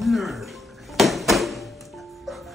Nerd.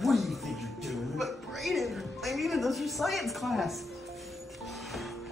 What do you think you're doing? But Brayden, I needed those for science class.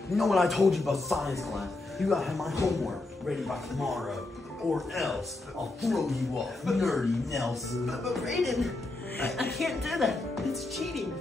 You know what I told you about science class? You gotta have my homework ready by tomorrow, or else I'll throw you off, nerdy Nelson. But, but Brayden, I, I can't do that. It's cheating.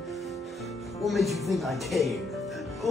What made you think I care?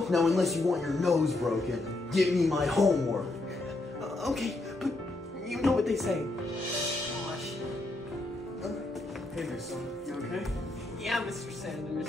Now, unless you want your nose broken, give me my homework. Uh, okay, but you know what they say. Gosh. Hey there, son. You okay? Yeah, Mr. Sanders.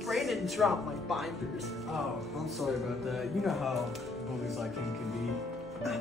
Brayden dropped my binders. Oh, I'm sorry about that. You know how bullies like him can be.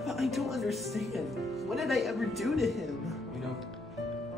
But I don't understand. What did I ever do to him? You know,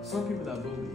some people that bully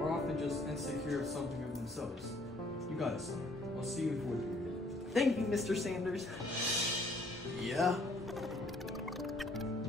are often just insecure of something of themselves. You got it, son. I'll see you in fourth period. Thank you, Mr. Sanders. Yeah?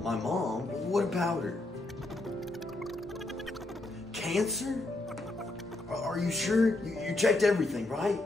My mom? What about her? Cancer? Are, you sure? You, you checked everything, right?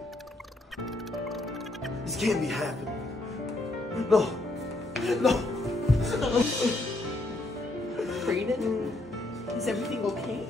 This can't be happening. No. No. Brayden, is everything okay?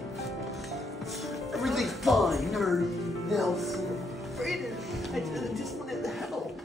Everything's fine, nerdy Nelson. Brayden, I ju- I just wanted to help.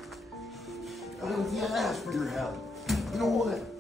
I don't even ask for your help. You know what?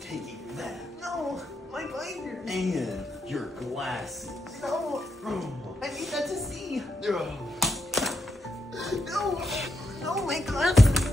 Taking that. No, my binders. And your glasses. No, Oh. I need that to see. Oh. No, no, my glasses.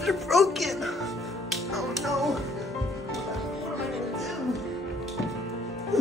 They're broken. Oh no. What am I gonna do?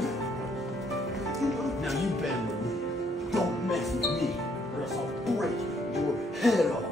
Now you better don't mess with me, or else I'll break your head off.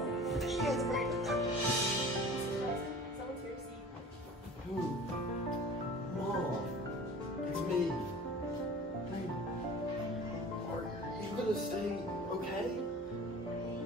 You gonna stay okay?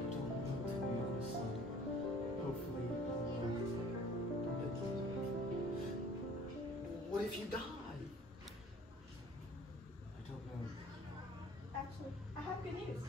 Don't look to me, son. Hopefully, What if you die? I don't know. Actually, I have good news.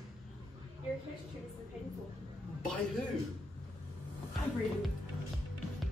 Your history has been paid. By who? Hi, Brayden.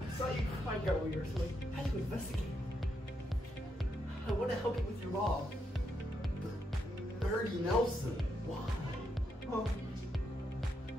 I saw you crying earlier, so I had to investigate. I want to help you with your mom. Nerdy Nelson. Why? Well,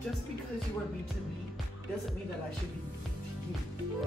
just because you were mean to me doesn't mean that I should be mean to you.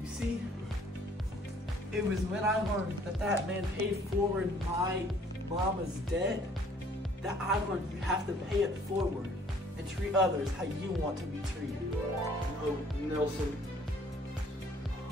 You see, it was when I learned that that man paid forward my mama's debt that I learned you have to pay it forward and treat others how you want to be treated. Oh, Nelson.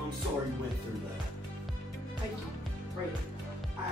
I'm sorry you went through that. Thank you, Brayden.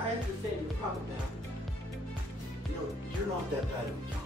I understand your problem now. You know, you're not that bad of a guy.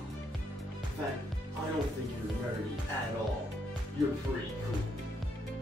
In fact, I don't think you're nerdy at all. You're pretty cool.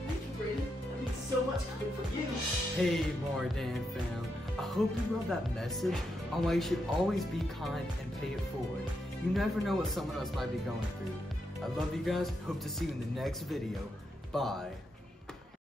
Thank you, Brayden. That means so much coming from you. Hey, Mhar Dann fam. I hope you love that message on why you should always be kind and pay it forward. You never know what someone else might be going through. I love you guys. Hope to see you in the next video. Bye.